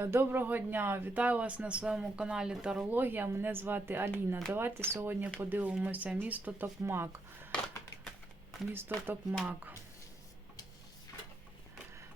Е, Доброго дня! Вітаю вас на своєму каналі Тарологія. Мене звати Аліна. Давайте сьогодні подивимося місто Токмак. Місто Токмак.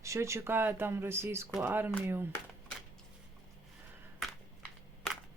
Що чекає там російську армію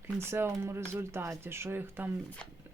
в кінцевому результаті? Що їх там,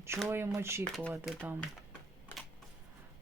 чого їм очікувати там?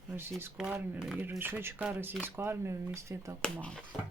Російську армію. І що чекає російську армію в місті Токмак?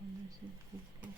Десять кубків.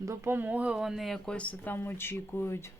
Допомоги вони якось там очікують.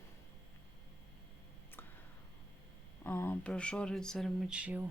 А, про що рицар мечів?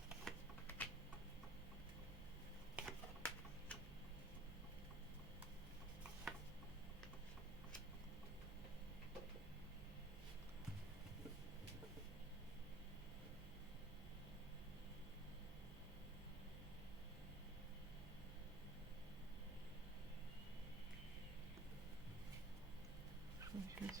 Що щось?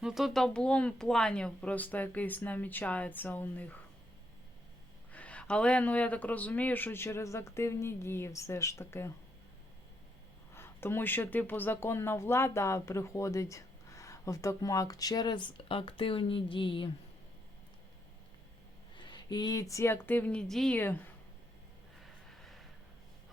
Ну тут облом планів просто якийсь намічається у них. Але, ну, я так розумію, що через активні дії все ж таки. Тому що, типу, законна влада приходить в Токмак через активні дії. І ці активні дії,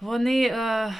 вони, е,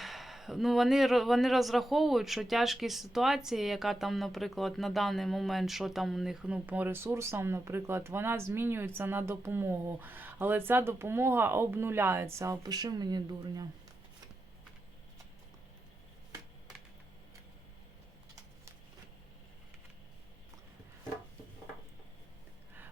ну, вони, вони розраховують, що тяжкість ситуації, яка там, наприклад, на даний момент, що там у них ну, по ресурсам, наприклад, вона змінюється на допомогу. Але ця допомога обнуляється. Опиши мені дурня.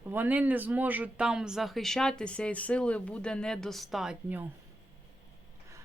Вони не зможуть там захищатися, і сили буде недостатньо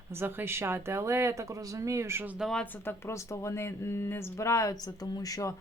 захищати. Але я так розумію, що здаватися так просто вони не збираються, тому що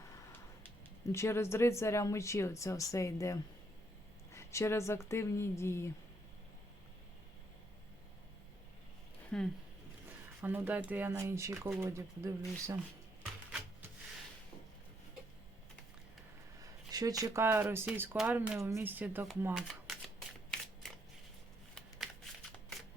через рицаря мечів це все йде. Через активні дії. Хм. А ну дайте я на іншій колоді подивлюся. Що чекає російську армію в місті Токмак?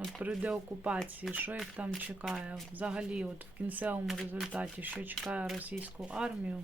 От при деокупації, що їх там чекає? Взагалі, от в кінцевому результаті, що чекає російську армію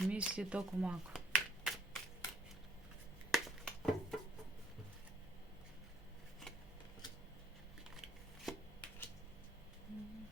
в місті Токмак?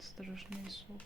Страшний суд.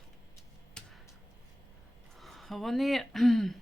Вони.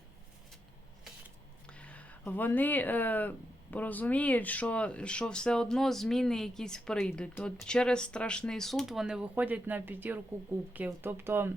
Вони е, розуміють, що, що все одно зміни якісь прийдуть. От через страшний суд вони виходять на п'ятірку кубків. Тобто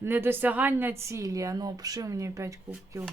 недосягання цілі. Ну, опиши мені 5 кубків.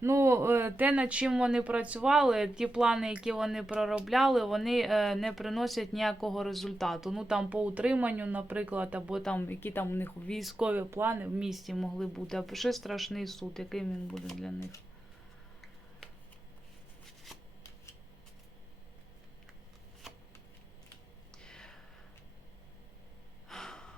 Ну, е, те, над чим вони працювали, ті плани, які вони проробляли, вони е, не приносять ніякого результату. Ну там по утриманню, наприклад, або там які там у них військові плани в місті могли бути. А пише страшний суд, який він буде для них.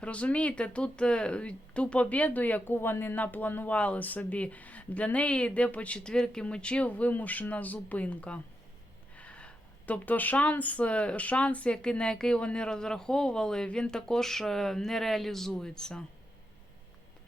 Розумієте, тут е, ту побіду, яку вони напланували собі, для неї йде по четвірки мечів вимушена зупинка. Тобто шанс, е, шанс який, на який вони розраховували, він також е, не реалізується.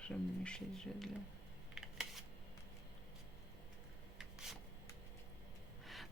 Що мені ще житло?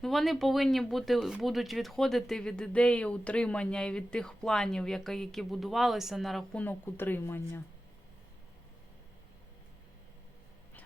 Вони повинні бути, будуть відходити від ідеї утримання і від тих планів, які, будувалися на рахунок утримання.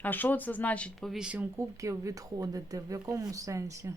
А що це значить по 8 кубків відходити? В якому сенсі?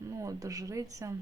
Ну, от жриця.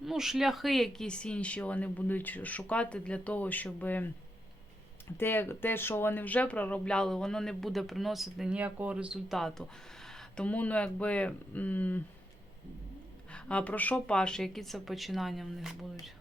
Ну, шляхи якісь інші вони будуть шукати для того, щоб те, те, що вони вже проробляли, воно не буде приносити ніякого результату. Тому, ну, якби. А про що Паш? Які це починання в них будуть?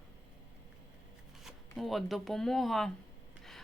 Ну, от, допомога.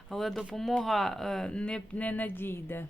Але допомога е, не, не надійде.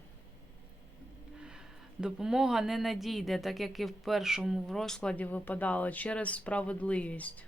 Допомога не надійде, так як і в першому розкладі випадало, через справедливість.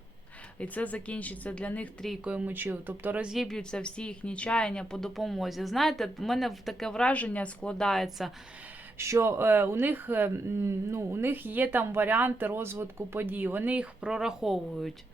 І це закінчиться для них трійкою мечів. Тобто розіб'ються всі їхні чаяння по допомозі. Знаєте, в мене таке враження складається, що е, у, них, е, ну, у них є там варіанти розвитку подій, вони їх прораховують.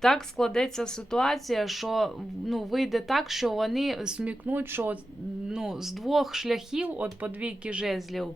Так складеться ситуація, що ну, вийде так, що вони смікнуть, що ну, з двох шляхів, от по двійки жезлів,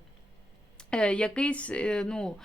якийсь, е, ну,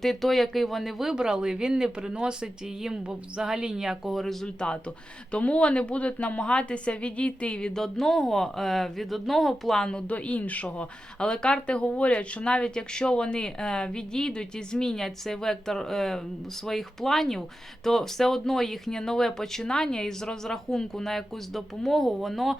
те- той, який вони вибрали, він не приносить їм взагалі ніякого результату. Тому вони будуть намагатися відійти від одного, е, від одного плану до іншого. Але карти говорять, що навіть якщо вони е, відійдуть і змінять цей вектор е, своїх планів, то все одно їхнє нове починання із розрахунку на якусь допомогу, воно е,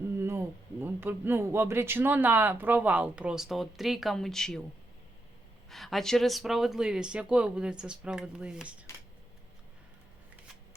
ну, ну, обречено на провал просто. От трійка мечів. А через справедливість, якою буде ця справедливість?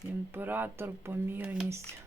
Імператор, помірність.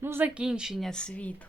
Ну, закінчення, світ.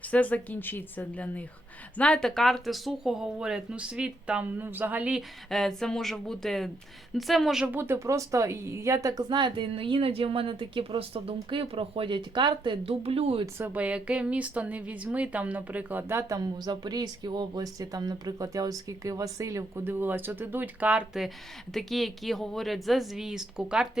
Все закінчиться для них. Знаєте, карти сухо говорять, ну світ там, ну взагалі е, це може бути. Ну, це може бути просто. Я так знаєте, іноді в мене такі просто думки проходять. Карти дублюють себе, яке місто не візьми, там, наприклад, да, там в Запорізькій області, там, наприклад, я оскільки Васильівку дивилась, от ідуть карти, такі, які говорять за звістку, карти,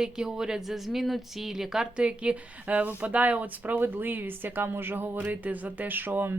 які говорять за зміну цілі, карти, які е, випадає от справедливість, яка може говорити за те, що.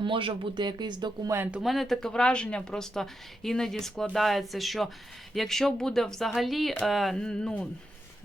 Може бути якийсь документ. У мене таке враження просто іноді складається, що якщо буде взагалі, е, ну,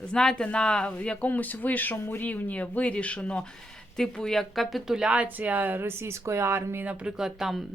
знаєте, на якомусь вищому рівні вирішено, типу як капітуляція російської армії, наприклад, там.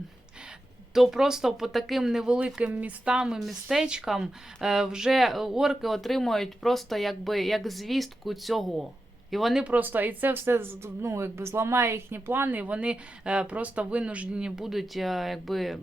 То просто по таким невеликим містам і містечкам е, вже орки отримують просто якби як звістку цього. І вони просто, і це все ну, якби зламає їхні плани, і вони е, просто винуждені будуть, е, якби.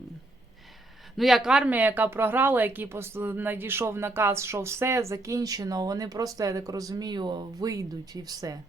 Ну, як армія, яка програла, який надійшов наказ, що все закінчено, вони просто, я так розумію, вийдуть і все.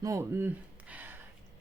Ну,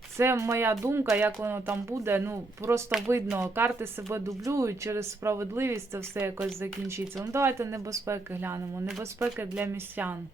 це моя думка, як воно там буде. Ну, просто видно, карти себе дублюють через справедливість, це все якось закінчиться. Ну, давайте небезпеки глянемо. Небезпеки для містян.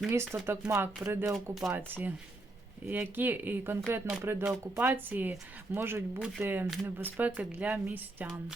Місто Токмак при деокупації. Які і конкретно при деокупації можуть бути небезпеки для містян?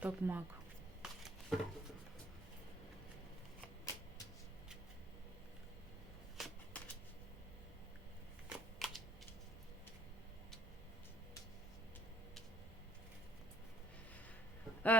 Токмак.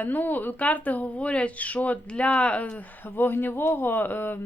Ну, карти говорять, що для е, вогневого. е,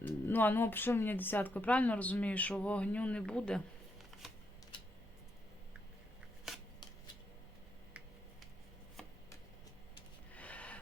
Ну, а ну, пиши мені десятку, правильно розумію, що вогню не буде.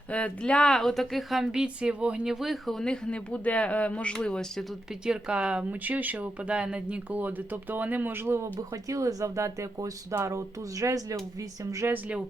Е, Для таких амбіцій вогнєвих у них не буде е, можливості. Тут п'ятірка мечів, що випадає на дні колоди. Тобто вони, можливо, би хотіли завдати якогось удару. Туз жезлів, вісім жезлів.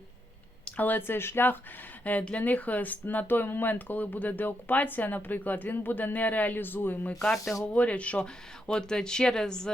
Але цей шлях е, для них е, на той момент, коли буде деокупація, наприклад, він буде нереалізуємий. Карти говорять, що от е, через,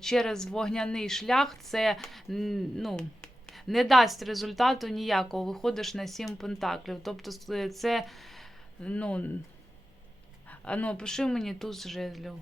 через вогняний шлях це ну, не дасть результату ніякого. Виходиш на сім пентаклів. Тобто це, ну, ну, пиши мені туз жезлів.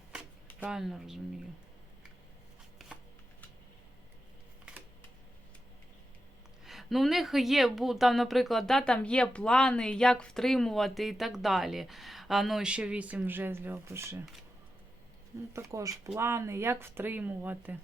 Правильно розумію. Ну, в них є, там, наприклад, да, там є плани, як втримувати і так далі. А ну, ще вісім жезлів пиши. Ну, також плани, як втримувати.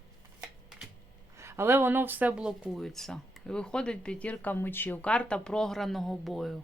Але воно все блокується. І виходить п'ятірка мечів. Карта програного бою.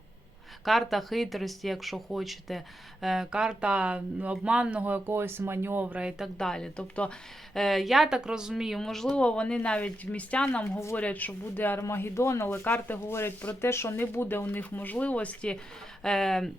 Карта хитрості, якщо хочете, е, карта обманного якогось маневра і так далі. Тобто, е, я так розумію, можливо, вони навіть містянам говорять, що буде Армагеддон, але карти говорять про те, що не буде у них можливості е,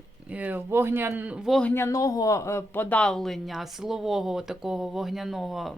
вогня, вогняного подавлення, силового такого вогняного.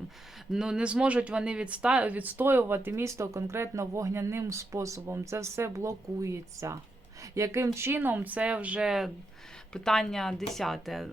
Ну, не зможуть вони відста- відстоювати місто конкретно вогняним способом. Це все блокується. Яким чином, це вже питання десяте.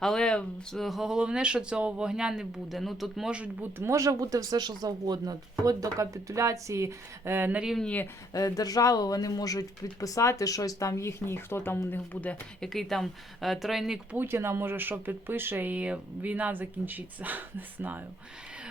Але головне, що цього вогня не буде. Ну тут можуть бути, може бути все, що завгодно. Вплоть до капітуляції е, на рівні е, держави вони можуть підписати щось там їхній, хто там у них буде, який там е, тройник Путіна, може, що підпише, і війна закінчиться. Не знаю.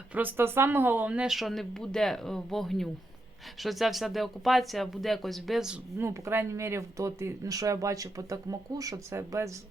Просто саме головне, що не буде вогню. Що ця вся деокупація буде якось без, ну, по крайній мірі, то, ну, що я бачу по такмаку, що це без,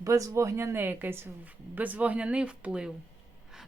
безвогняне якесь, безвогняний вплив.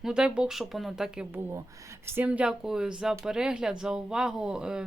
Ну, дай Бог, щоб воно так і було. Всім дякую за перегляд, за увагу. Е,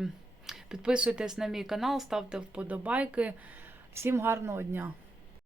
Підписуйтесь на мій канал, ставте вподобайки. Всім гарного дня!